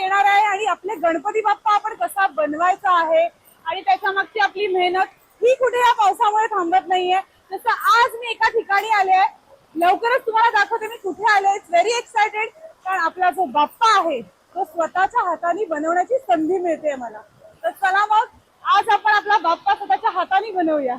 येणार आहे आणि आपले गणपती बाप्पा आपण कसा बनवायचा आहे आणि त्याच्या मागची आपली मेहनत ही कुठे या पावसामुळे थांबत नाहीये. जसं आज मी एका ठिकाणी आले आहे. लवकरच तुम्हाला दाखवते मी कुठे आले इट्स व्हेरी एक्सायटेड कारण आपला जो बाप्पा आहे तो स्वतःच्या हाताने बनवण्याची संधी मिळते मला तर चला मग आज आपण आपला बाप्पा स्वतःच्या हाताने बनवूया.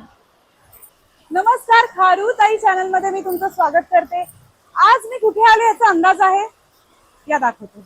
नमस्कार खारू ताई चॅनलमध्ये मी तुमचं स्वागत करते. आज मी कुठे आले याचा अंदाज आहे? या दाखवतो.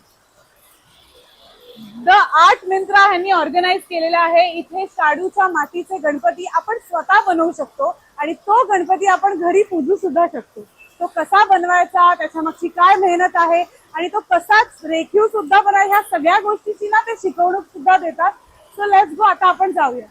द आर्ट मिंत्रा यांनी ऑर्गनाईज केलेला आहे. इथे शाडूच्या मातीचे गणपती आपण स्वतः बनवू शकतो आणि तो गणपती आपण घरी पूजू सुद्धा शकतो. तो कसा बनवायचा त्याच्या मागची काय मेहनत आहे आणि तो कसाच रेखीव सुद्धा बनवाय ह्या सगळ्या गोष्टीची ना ते शिकवणूक सुद्धा देतात. सो लेट्स गो आता आपण जाऊया.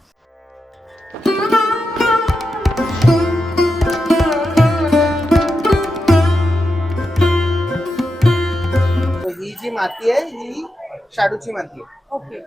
ही जी माती आहे ही शाडूची माती. आहे ओके.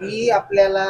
ही आपल्याला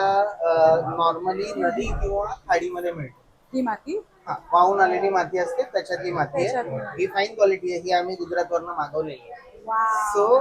नॉर्मली नदी किंवा खाडीमध्ये मिळते. ही माती? हा वाहून आलेली माती असते त्याच्यातली माती आहे. त्याच्यातली. ही फाईन क्वालिटी आहे ही आम्ही गुजरात वरनं मागवलेली आहे. वाव. सो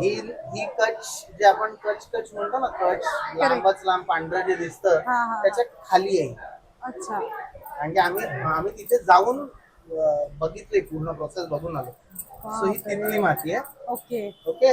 ही ही कच जे आपण कच कच म्हणतो ना कच लांबच लांब पांढरं जे दिसतं हा, हा. त्याच्याखाली आहे. अच्छा. म्हणजे आम्ही आम्ही तिथे जाऊन अं, बघितले पूर्ण प्रोसेस बघून आलो. सो ही तिथली माती आहे. ओके. ओके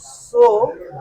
सो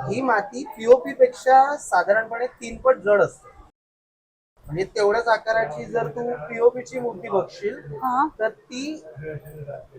ही माती पीओपी पेक्षा साधारणपणे तीन पट जड असते. म्हणजे तेवढ्याच आकाराची जर तू पीओपी ची मूर्ती बघशील हा. तर ती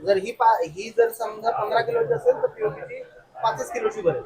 जर ही पा ही जर समजा पंधरा किलोची असेल तर पीओपी ची पाचच किलोची भरेल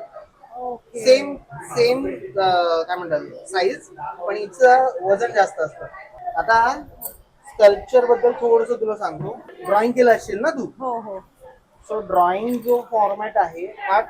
ओके. सेम सेम काय म्हणतात साईज पण हिचं वजन जास्त असतं. आता स्कल्पचरबद्दल थोडस तुला सांगतो. ड्रॉइंग केलं असशील ना तू? हो हो. सो ड्रॉइंग जो फॉर्मॅट आहे हा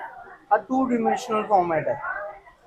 हा टू डिमेन्शनल फॉर्मॅट आहे.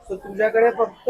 सो तुझ्याकडे फक्त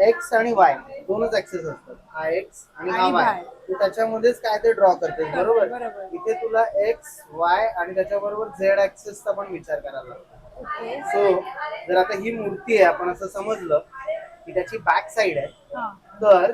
एक्स आणि वाय दोनच ऍक्सेस असतात. हा एक्स आणि हा आणि वाय Y. तू त्याच्यामध्येच काय ते ड्रॉ करते बरोबर बरोबर. इथे तुला एक्स वाय आणि त्याच्याबरोबर झेड ऍक्सेसचा पण विचार करायला लागतो. ओके. सो जर आता ही मूर्ती आहे आपण असं समजलं की त्याची बॅक साइड आहे हा. तर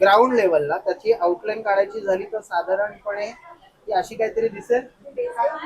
ग्राउंड लेवलला त्याची आउटलाईन काढायची झाली तर साधारणपणे ती अशी काहीतरी दिसेल?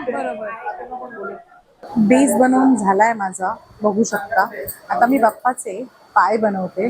बरोबर. बेस बनवून झालाय माझा. बघू शकता. आता मी बाप्पाचे पाय बनवते.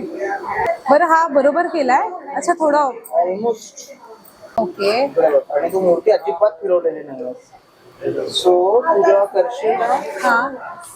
बरं हा बरोबर केलाय? अच्छा थोडं ऑलमोस्ट ओके. आणि तू मूर्ती अजिबात फिरवलेली नाही सो तू जेव्हा करशील ना हा.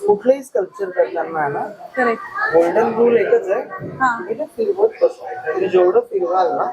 कुठलंही स्कल्पचर करताना ना करेक्ट गोल्डन रूल एकच आहे. हा. की ते फिरवत बस तुम्ही जेवढं फिरवाल ना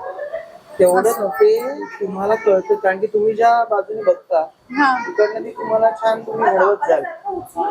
तेवढं असं. ते तुम्हाला कळतं कारण की तुम्ही ज्या बाजूने बघता हा. तिकडनं ती तुम्हाला छान तुम्ही घडवत जाल.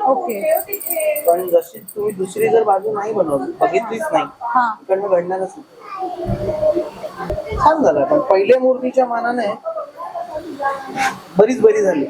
ओके. पण जशी तुम्ही दुसरी जर बाजू नाही बनवली बघितलीच नाही हा. तिकडनं घडणारच नाही छान झालं पण पहिल्या मूर्तीच्या मानाने बरीच बरी झाली.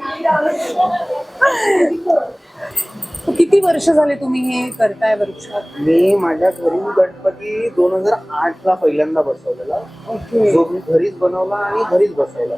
वर्ष झाले तुम्ही हे करताय वर्कशॉप मी माझ्या घरी गणपती दोन हजार आठ ला पहिल्यांदा बसवलेला. ओके. जो मी घरीच बनवला आणि घरीच बसवला.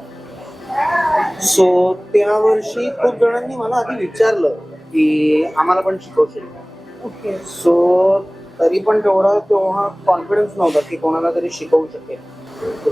सो त्या वर्षी खूप जणांनी मला आधी विचारलं की आम्हाला पण शिकवशील का? ओके. सो तरी पण तेवढा तेव्हा कॉन्फिडन्स नव्हता की कोणाला तरी शिकवू शकेल.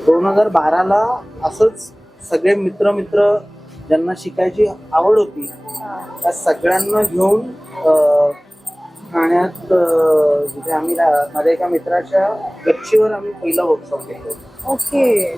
दोन हजार बाराला असंच सगळे मित्र मित्र ज्यांना शिकायची आवड होती त्या सगळ्यांना घेऊन ठाण्यात जिथे आम्ही माझ्या एका मित्राच्या गच्चीवर आम्ही पहिलं वर्कशॉप केलं ओके.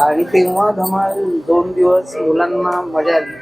आणि तेव्हा धमाल दोन दिवस मुलांना मजा आली.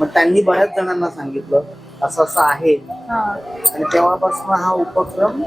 मग त्यांनी बऱ्याच जणांना सांगितलं असं असं आहे. आणि तेव्हापासून हा उपक्रम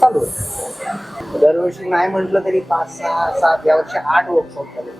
चालू आहे. दरवर्षी नाही म्हटलं तरी पाच सहा सात यावर्षी आठ वर्कशॉप झाले.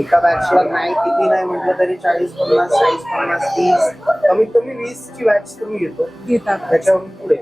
एका बॅचला नाही किती नाही म्हटलं तरी चाळीस पन्नास चाळीस पन्नास तीस कमीत कमी वीस ची बॅच तुम्ही घेतो. घेतात. त्याच्यावरून पुढे.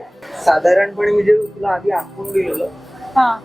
साधारणपणे मी जे तुला आधी आखून दिलेलं हा.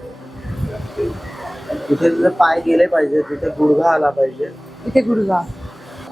तिथे तुझे पाय गेले पाहिजे तिथे गुडघा आला पाहिजे. इथे गुडगा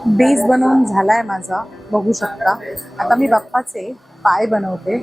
बेस बनवून झालाय माझा बघू शकता. आता मी बाप्पाचे पाय बनवते.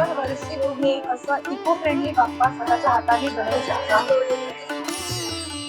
दरवर्षी तुम्ही असं इको फ्रेंडली बाप्पा स्वतःच्या हाताने बनवू शकता.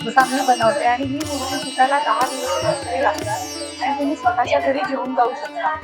जसं आम्ही बनवते आणि ही मूर्ती शिकायला दहा दिवस लागतात. आणि तुम्ही स्वतःच्या घरी घेऊन जाऊ शकता.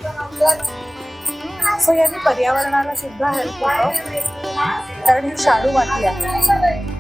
सो याने पर्यावरणाला सुद्धा हेल्प होतं. कारण ही शाडू माती आहे.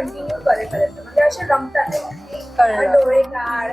कंटिन्यू करेपर्यंत म्हणजे असे रमतात कळलं. डोळे काढ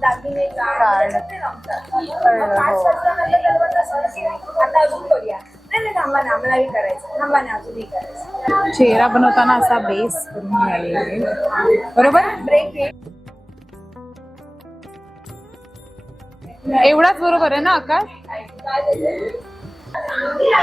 दागिने काढ काढ. त्याच्यात ते रमतात. कळलं, मग पाच हो. वाजता नंतर त्याला वाटलं, "सर, की आता अजून करूया. नाही नाही थांबा ना आम्हालाही करायचं. थांबा ना अजूनही करायचं. चेहरा बनवताना असा बेस करून घ्यायला लागेल बरोबर? ब्रेक एवढाच बरोबर आहे ना आकाश?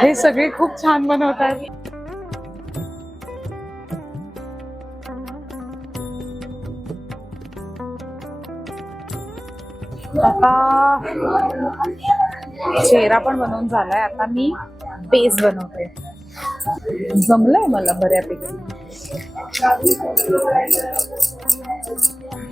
हे सगळे खूप छान बनवतात. आता चेहरा पण बनवून झालाय. आता मी बेस बनवते. जमलंय मला बऱ्यापैकी.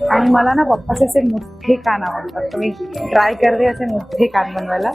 आणि मला ना पप्पाचे असे मोठे कान आवडतात. तर मी ट्राय करते असे मोठे कान बनवायला.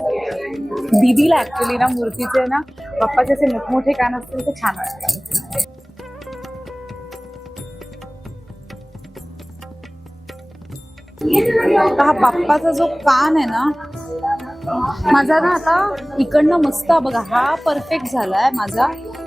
दीदीला ऍक्च्युली ना मूर्तीचे ना पप्पाचे असे मोठमोठे कान असतील ते छान वाटतात हा बाप्पाचा जो कान आहे ना माझा ना आता इकडनं मस्त बघा हा परफेक्ट झालाय माझा.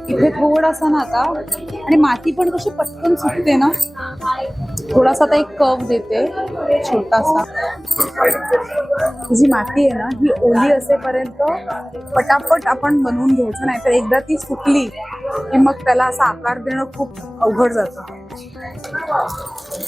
इथे थोडासा ना आता आणि माती पण कशी पटकन सुटते ना. थोडासा आता एक कप देते छोटासा. जी माती आहे ना ही ओली असेपर्यंत पटापट आपण बनवून घ्यायचं नाही तर एकदा ती सुकली की मग त्याला असा आकार देणं खूप अवघड जातं.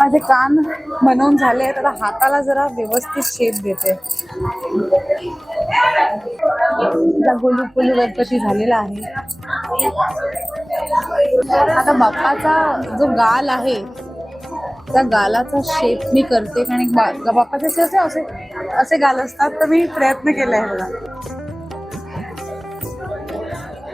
माझे कान बनवून झाले आहेत. आता हाताला जरा व्यवस्थित शेप देते. गोलू गोलू गणपती झालेला आहे. आता बाप्पाचा जो गाल आहे त्या गालाचा शेप मी करते. आणि बा- बाप्पाचे असे असे गाल असतात तर मी प्रयत्न केला आहे बघा.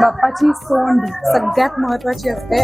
बाप्पाची सोंड सगळ्यात महत्वाची असते.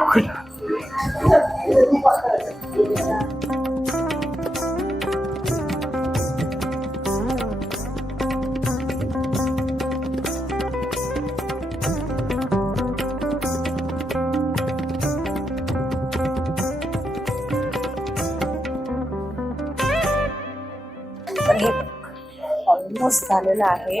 ऑलमोस्ट झालेला आहे.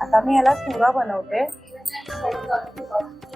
आता मी याला चुरा बनवते.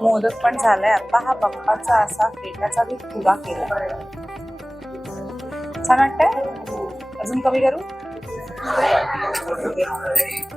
मोदक पण झालाय. आता हा बप्पाचा असा पेटाचा मी चुरा केला छान वाटतंय? अजून कमी करू?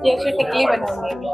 ही अशी टिकली बनवली मी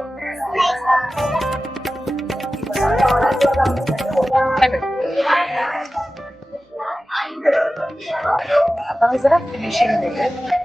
आता मी जरा फिनिशिंग देते.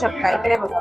शकता इकडे बघा.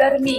तर मी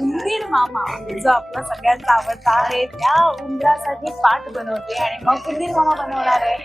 उंदीर मामा जो आपला सगळ्यांचा आवडता आहे त्या उंदरासाठी पाठ बनवते आणि मग उंदीर मामा बनवणार आहे.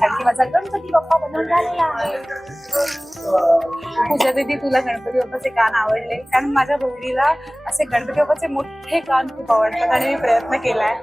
कारण की माझा गणपती बाप्पा बनवून झालेला आहे. पूजा दिदी तुला गणपती बाप्पाचे गाण आवडले. कारण माझ्या बहिणीला असे गणपती बाप्पाचे मोठे गाण खूप आवडतात आणि मी प्रयत्न केलाय.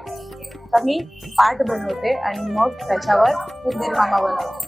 तर मी पाठ बनवते आणि मग त्याच्यावर उंदीर मामा बनवते.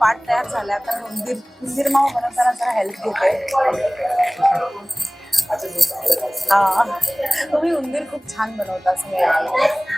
पाठ तयार झाल्या तर उंदीर उंदीर मामा बनवताना जरा हेल्प घेते. हा. तुम्ही उंदीर खूप छान बनवता असं.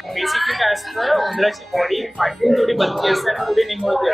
बेसिकली काय असतं उंदराची बॉडी फाटून थोडी बदली असते आणि पुढे निमोळती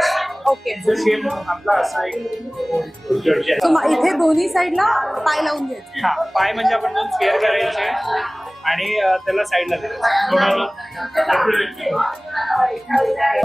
ओके शेप आपला असा एक इथे दोन्ही साईडला पाय लावून घ्यायचे. हा पाय म्हणजे आपण दोन स्क्वेअर करायचे. आणि त्याला साईडला द्यायचं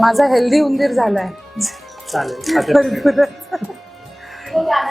माझा हेल्दी उंदीर झालाय. चालेल.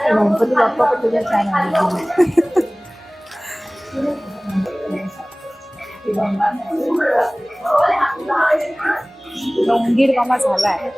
गणपती बाप्पा पण तुझ्या छान आहे. उंदीर मामा झालाय.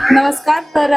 नमस्कार. तर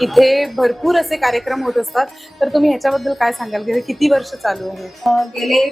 इथे भरपूर असे कार्यक्रम होत असतात. तर तुम्ही ह्याच्याबद्दल काय सांगाल? हे किती वर्ष चालू आहे? गेले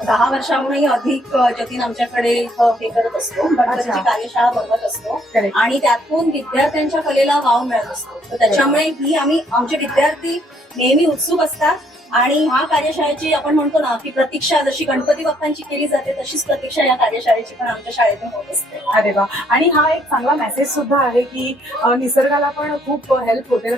दहा वर्षाहूनही अधिक जतीन आमच्याकडे हे करत असतो. कार्यशाळा बनवत असतो. आणि त्यातून विद्यार्थ्यांच्या कलेला वाव मिळत असतो. तर त्याच्यामुळे ही आम्ही आमचे विद्यार्थी नेहमी उत्सुक असतात. आणि ह्या कार्यशाळेची आपण म्हणतो ना की प्रतीक्षा जशी गणपती बाप्पांची केली जाते तशीच प्रतीक्षा या कार्यशाळेची पण आमच्या शाळेतून होत असते. अरे वा. आणि हा एक चांगला मेसेज सुद्धा आहे की निसर्गाला पण खूप हेल्प होते.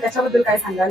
त्याच्याबद्दल काय सांगाल?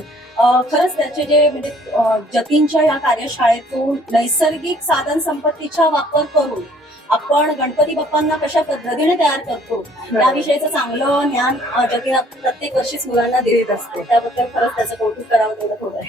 खरंच त्याचे जे म्हणजे अ, जतीनच्या या कार्यशाळेतून नैसर्गिक साधन संपत्तीचा वापर करून आपण गणपती बाप्पांना कशा पद्धतीने तयार करतो त्याविषयीचं चांगलं ज्ञान अ, जतीन प्रत्येक वर्षीच मुलांना देत असतो. त्याबद्दल खरंच त्याचं कौतुक करावं तेवढं थोडं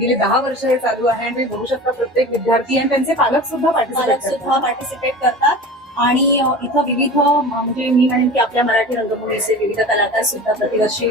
गेली दहा वर्ष हे चालू आहे आणि बघू शकता प्रत्येक विद्यार्थी आणि त्यांचे पालक सुद्धा पालक सुद्धा पार्टिसिपेट करतात. आणि इथं विविध म्हणजे मी म्हणेन की आपल्या मराठी रंगभूमीचे विविध कलाकार सुद्धा प्रतिवर्षी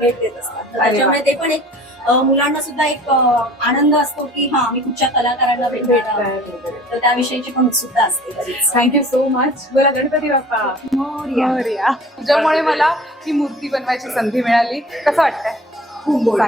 भेट देत असतात. त्याच्यामुळे ते पण एक मुलांना सुद्धा एक आनंद असतो की हा आम्ही कुठच्या कलाकारांना भेटणार आहोत. तर त्याविषयीची पण उत्सुकता असते. थँक्यू सो मच बोला गणपती बाप्पा मोरया. तुझ्यामुळे मला ही मूर्ती बनवायची संधी मिळाली कसं वाटतंय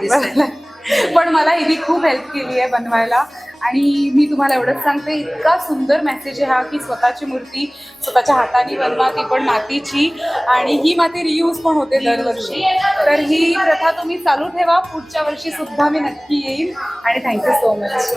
झालं. पण मला हिने खूप हेल्प केली आहे बनवायला आणि मी तुम्हाला एवढंच सांगते इतका सुंदर मेसेज आहे हा की स्वतःची मूर्ती स्वतःच्या हाताने बनवा ती पण मातीची. आणि ही माती रियूज पण होते दरवर्षी. तर ही प्रथा तुम्ही चालू ठेवा पुढच्या वर्षी सुद्धा मी नक्की येईन. आणि थँक्यू सो मच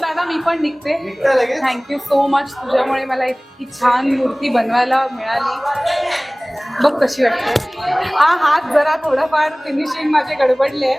दादा मी पण निघते. थँक्यू सो मच तुझ्यामुळे मला इतकी छान मूर्ती बनवायला मिळाली. बघ कशी वाटते. हा हात जरा थोडंफार फिनिशिंग माझे गडबडले.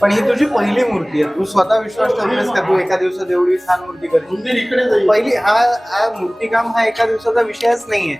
पण ही तुझी पहिली मूर्ती आहे. तू स्वतः विश्वास ठेवतेस का? तू एका दिवसात एवढी छान मूर्ती करशील? पहिली हा हा मूर्तीकाम हा एका दिवसाचा विषयच नाहीये.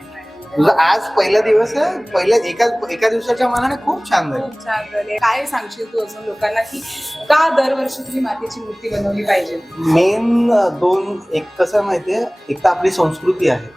तुझा आज पहिला दिवस आहे. पहिल्या एका एका दिवसाच्या मानाने खूप छान झाली. छान झाले. काय सांगशील तू अजून लोकांना की का दरवर्षी तुम्ही मातीची मूर्ती बनवली पाहिजे? मेन दोन एक कसं आहे माहितीये? एक तर आपली संस्कृती आहे.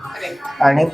आणि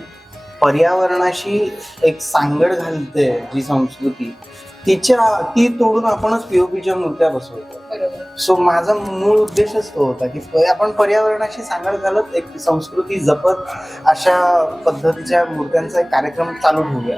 पर्यावरणाशी एक सांगड घालते जी संस्कृती. तिच्या ती तोडून आपणच पीओपीच्या मूर्त्या बसवतो. सो माझा मूळ उद्देशच तो होता की आपण पर्यावरणाशी सांगड घालत एक संस्कृती जपत अशा पद्धतीच्या मूर्त्यांचा एक कार्यक्रम चालू ठेवूया.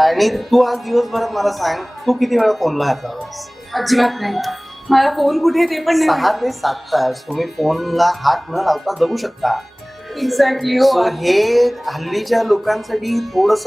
आणि तू आज दिवसभरात मला सांग तू किती वेळा फोनला हात लावलास अजिबात नाही. मला फोन कुठे ते पण सहा ते सात तास. तुम्ही फोनला हात न लावता जगू शकता. एक्झॅक्टली हो. हे हल्लीच्या लोकांसाठी थोडस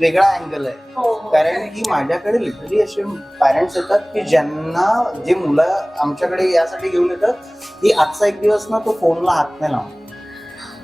वेगळा अँगल आहे. हो, हो. कारण की माझ्याकडे लिटरली असे पॅरेंट्स येतात की ज्यांना जे मुलं आमच्याकडे यासाठी घेऊन येतात की आजचा एक दिवस ना तो फोनला हात नाही लावणार.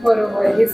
बरोबर हे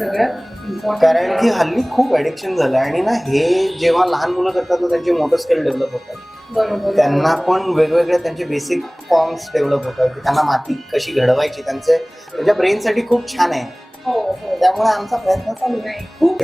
कारण की हल्ली खूप ऍडिक्शन झालं आणि ना हे जेव्हा लहान मुलं करतात ना त्यांचे मोटर स्किल डेव्हलप होतात. त्यांना पण वेगवेगळे त्यांचे बेसिक फॉर्म्स डेव्हलप होतात. की त्यांना माती कशी घडवायची त्यांचे त्यांच्या ब्रेनसाठी खूप छान आहे. त्यामुळे आमचा प्रयत्न चालू आहे. खूप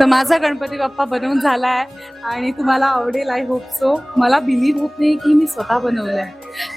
तर माझा गणपती बाप्पा बनवून झालाय आणि तुम्हाला आवडेल आय होप सो मला बिलीव्ह होत नाही की मी स्वतः बनवलंय.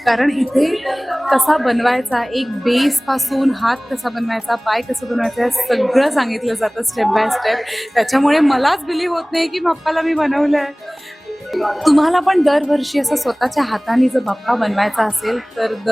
कारण इथे कसा बनवायचा एक बेस पासून हात कसा बनवायचा पाय कसं बनवायचं सगळं सांगितलं जातं स्टेप बाय स्टेप त्याच्यामुळे मलाच बिलीव्ह होत नाही की बाप्पाला मी बनवलंय. तुम्हाला पण दरवर्षी असं स्वतःच्या हाताने जर बाप्पा बनवायचा असेल तर द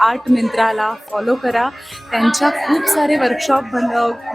आर्ट मिंत्राला फॉलो करा. त्यांच्या खूप सारे वर्कशॉप बन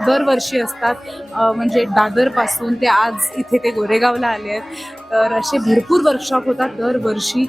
दरवर्षी असतात. म्हणजे दादरपासून ते आज इथे ते गोरेगावला आले आहेत. तर असे भरपूर वर्कशॉप होतात दरवर्षी.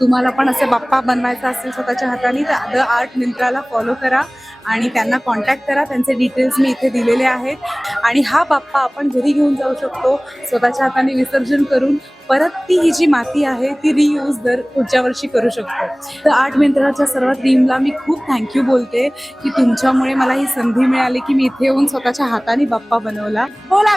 तुम्हाला पण असे बाप्पा बनवायचा असेल स्वतःच्या हाताने तर द आर्ट मिंत्राला फॉलो करा. आणि त्यांना कॉन्टॅक्ट करा. त्यांचे डिटेल्स मी इथे दिलेले आहेत. आणि हा बाप्पा आपण घरी घेऊन जाऊ शकतो. स्वतःच्या हाताने विसर्जन करून परत ती ही जी माती आहे ती रियूज दर पुढच्या वर्षी करू शकतो. तर आर्ट मिंत्राच्या सर्व टीमला मी खूप थँक्यू बोलते की तुमच्यामुळे मला ही संधी मिळाली की मी इथे येऊन स्वतःच्या हाताने बाप्पा बनवला. बोला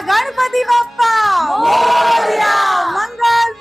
गणपती बाप्पा! मंगल!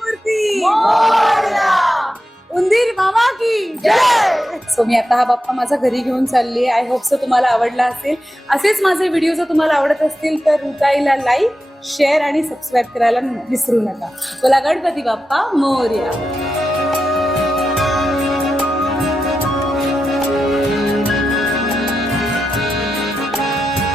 सो मी आता हा बाप्पा माझा घरी घेऊन चालली आय होप सो तुम्हाला आवडला असेल. असेच माझे व्हिडिओ जर तुम्हाला आवडत असतील तर रुताईला लाईक शेअर आणि सबस्क्राईब करायला विसरू नका. बोला गणपती बाप्पा मोर्या.